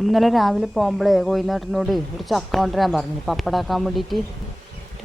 ഇന്നലെ രാവിലെ പോകുമ്പോഴേ കോയിനാട്ടിനോട് ഒരു ചക്ക കൊണ്ടുവരാൻ പറഞ്ഞു. പപ്പടാക്കാൻ വേണ്ടിയിട്ട്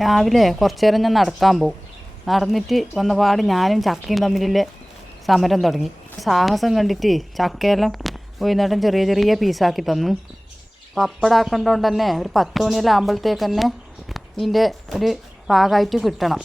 രാവിലെ കുറച്ച് നേരം ഞാൻ നടക്കാൻ പോകും നടന്നിട്ട് വന്ന വന്നപാട് ഞാനും ചക്കയും തമ്മിലുള്ള സമരം തുടങ്ങി. സാഹസം കണ്ടിട്ട് ചക്കയെല്ലാം കോയിനാട്ടൻ ചെറിയ ചെറിയ പീസാക്കി തന്നു. പപ്പടാക്കേണ്ടതുകൊണ്ട് തന്നെ ഒരു പത്ത് മണിയെല്ലാം ആകുമ്പോഴത്തേക്ക് തന്നെ ഇതിന്റെ ഒരു പാകമായിട്ട് കിട്ടണം.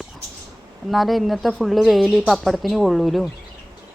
എന്നാലേ ഇന്നത്തെ ഫുള്ള് വെയിൽ ഈ പപ്പടത്തിന് കൊള്ളൂലും.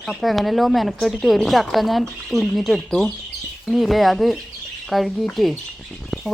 അപ്പോൾ എങ്ങനെയല്ലോ മെനക്കെട്ടിട്ട് ഒരു ചക്ക ഞാൻ ഉരിഞ്ഞിട്ടെടുത്തു. ഇനിയില്ലേ അത് കഴുകിയിട്ട്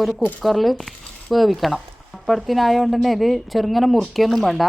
ഒരു കുക്കറിൽ വേവിക്കണം. അപ്പുറത്തിനായതുകൊണ്ട് തന്നെ ഇത് ചെറുങ്ങനെ മുറുക്കിയൊന്നും വേണ്ട.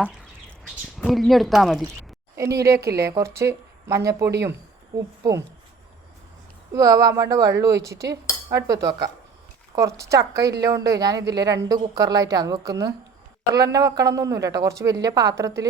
ഉരിഞ്ഞെടുത്താൽ മതി. ഇനി ഇതിലേക്കില്ലേ കുറച്ച് മഞ്ഞപ്പൊടിയും ഉപ്പും വേവാൻ വേണ്ട വെള്ളം ഒഴിച്ചിട്ട് അടുപ്പത്ത് വെക്കാം. കുറച്ച് ചക്ക ഇല്ലോണ്ട് ഇതിലെ രണ്ട് കുക്കറിലായിട്ടാണ് വെക്കുന്നത്. കുക്കറിൽ തന്നെ വെക്കണം എന്നൊന്നുമില്ല കേട്ടോ. കുറച്ച് വലിയ പാത്രത്തിൽ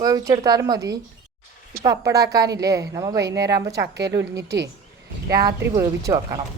വേവിച്ചെടുത്താലും മതി. ഇപ്പം അപ്പടാക്കാനില്ലേ നമ്മൾ വൈകുന്നേരം ആകുമ്പോൾ ചക്കയിൽ ഉലിഞ്ഞിട്ട് രാത്രി വേവിച്ച് വെക്കണം.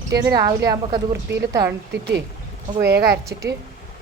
പിറ്റേന്ന് രാവിലെ ആകുമ്പോൾ അത് വൃത്തിയിൽ തണുത്തിട്ട് നമുക്ക് വേഗം അരച്ചിട്ട്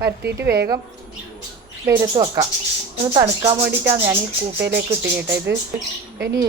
പരത്തിയിട്ട് വേഗം വെയിലത്ത് വെക്കാം. ഒന്ന് തണുക്കാൻ വേണ്ടിയിട്ടാണ് ഞാൻ ഈ കൂട്ടയിലേക്ക് ഇട്ടിന് കേട്ടോ. ഇത് ഇനി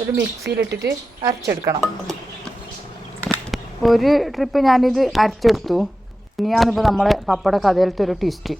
ഒരു മിക്സിയിലിട്ടിട്ട് അരച്ചെടുക്കണം. ഒരു ട്രിപ്പ് ഞാനിത് അരച്ചെടുത്തു. ഇനിയാണിപ്പോൾ നമ്മളെ പപ്പട കഥയിലത്തെ ഒരു ട്വിസ്റ്റ്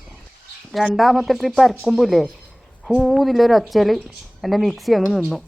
രണ്ടാമത്തെ ട്രിപ്പ് അരക്കുമ്പോഴേ ഹൂതിലൊരു ഒച്ചയിൽ എന്റെ മിക്സി അങ്ങ് നിന്നു.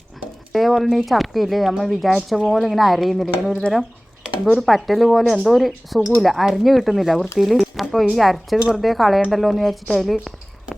അതേപോലെ തന്നെ ഈ ചക്കയില്ലേ നമ്മൾ വിചാരിച്ച പോലെ ഇങ്ങനെ അരയുന്നില്ല. ഇങ്ങനെ ഒരു തരം എന്തോ ഒരു പറ്റൽ പോലെ എന്തോ ഒരു സുഖമില്ല. അരിഞ്ഞു കിട്ടുന്നില്ല വൃത്തിയിൽ അപ്പോൾ ഈ അരച്ചത് വെറുതെ കളയണ്ടല്ലോ എന്ന് വിചാരിച്ചിട്ട് അതിൽ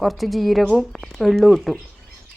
കുറച്ച് ജീരകവും എള്ളും ഇട്ടു.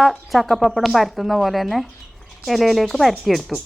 ആ ചക്കപ്പപ്പടം പരത്തുന്ന പോലെ തന്നെ ഇലയിലേക്ക് പരത്തിയെടുത്തു.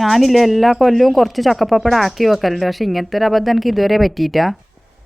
ഞാനില്ല എല്ലാ കൊല്ലവും കുറച്ച് ചക്കപ്പപ്പടം ആക്കി വെക്കലുണ്ട്. പക്ഷേ ഇങ്ങനത്തെ ഒരു അബദ്ധം എനിക്ക് ഇതുവരെ പറ്റിയിട്ടാ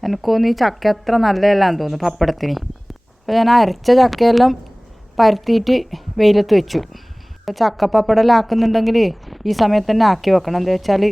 എനിക്കൊന്ന് ഈ ചക്ക അത്ര നല്ലതല്ലാന്ന് തോന്നുന്നു പപ്പടത്തിന്. അപ്പോൾ ഞാൻ അരച്ച ചക്കയെല്ലാം പരത്തിയിട്ട് വെയിലത്ത് വെച്ചു. ആക്കുന്നുണ്ടെങ്കിൽ ഈ സമയത്ത് തന്നെ ആക്കി വെക്കണം. എന്താ വെച്ചാൽ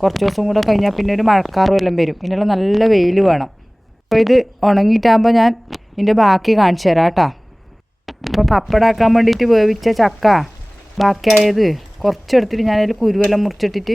കുറച്ച് ദിവസം കൂടെ കഴിഞ്ഞാൽ പിന്നെ ഒരു മഴക്കാറും എല്ലാം വരും. ഇതിനുള്ള നല്ല വെയിൽ വേണം. അപ്പോൾ ഇത് ഉണങ്ങിയിട്ടാകുമ്പോൾ ഞാൻ ഇതിന്റെ ബാക്കി കാണിച്ചു തരാം കേട്ടോ. അപ്പോൾ പപ്പടാക്കാൻ വേണ്ടിയിട്ട് വേവിച്ച ചക്ക ബാക്കിയായത് കുറച്ചെടുത്തിട്ട് ഞാനതിൽ കുരുവെല്ലാം മുറിച്ചിട്ടിട്ട്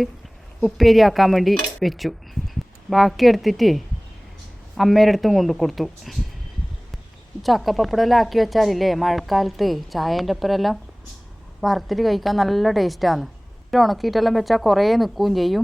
ഉപ്പേരി ആക്കാൻ വേണ്ടി വെച്ചു. ബാക്കി എടുത്തിട്ട് അമ്മയുടെ അടുത്തും കൊണ്ടു കൊടുത്തു. ചക്കപ്പപ്പടെല്ലാം ആക്കി വെച്ചാലില്ലേ മഴക്കാലത്ത് ചായേന്റെ ഒപ്പരെല്ലാം വറുത്തിട്ട് കഴിക്കാൻ നല്ല ടേസ്റ്റാണ് ഉണക്കിയിട്ടെല്ലാം വെച്ചാൽ കുറേ നിൽക്കുകയും ചെയ്യും.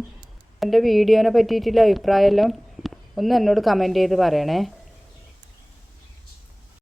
എന്റെ വീഡിയോനെ പറ്റിയിട്ടുള്ള അഭിപ്രായമെല്ലാം ഒന്ന് എന്നോട് കമന്റ് ചെയ്ത് പറയണേ.